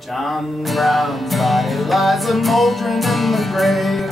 John Brown's body lies a moldering in the grave.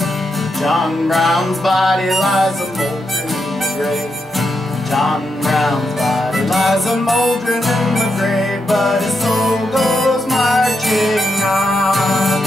John Brown's body lies a moldering in the grave. John Brown's body lies a moldering in the grave, but his soul goes marching on.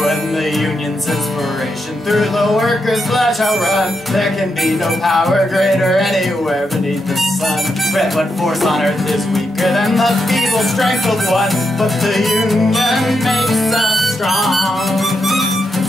When the Union's inspiration through the workers' blood shall run, there can be no power greater anywhere beneath the sun. Red what force on earth is weaker than the feeble strength of one, but the Union makes us strong.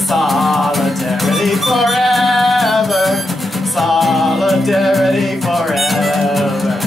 Solidarity forever, solidarity forever,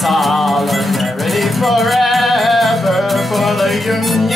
solidarity forever, for the Union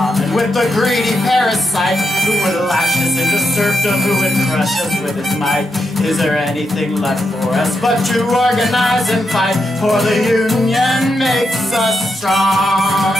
common with the greedy parasite who would lash us into serfdom, who would crush us with his might? Is there anything left for us but to organize and fight? For the Union makes us strong.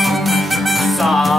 Solidarity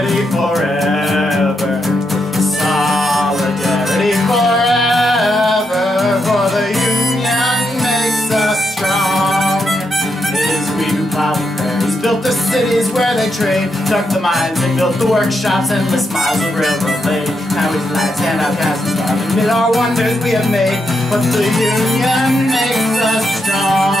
built the cities where they trade, dug the mines and built the workshops, endless miles of railroad laid. Now we fly, stand outcast and starve, admit our wonders we have made, but the Union makes us strong.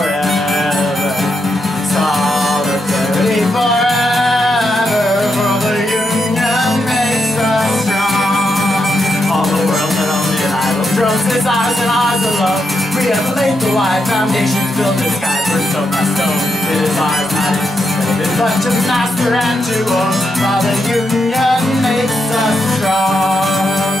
Is and alone. We have laid the wide foundations, built the sky for stone by stone. It is ours, not enslaved, but to master and to own. While the Union makes us strong.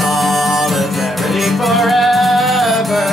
Solidarity forever.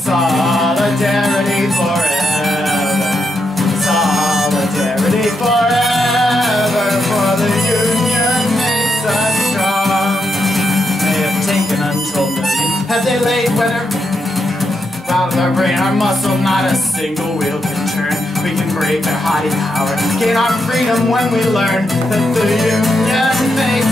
Solidarity forever. Have they laid whether Round our brain, our muscle, not a single wheel can turn. We can break their haughty power, gain our freedom when we learn that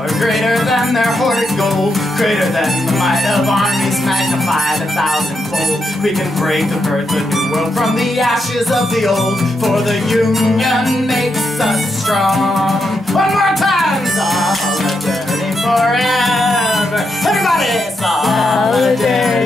power greater than their hoarded gold, greater than the might of armies magnified a thousandfold. We can break the birth of a new world from the ashes of the old, for the Union makes us strong. One more time! Solidarity forever! Everybody! Solidarity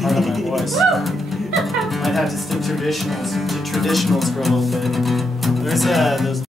hard on my voice. Might have to stick traditionals to traditionals for a little bit. There's uh those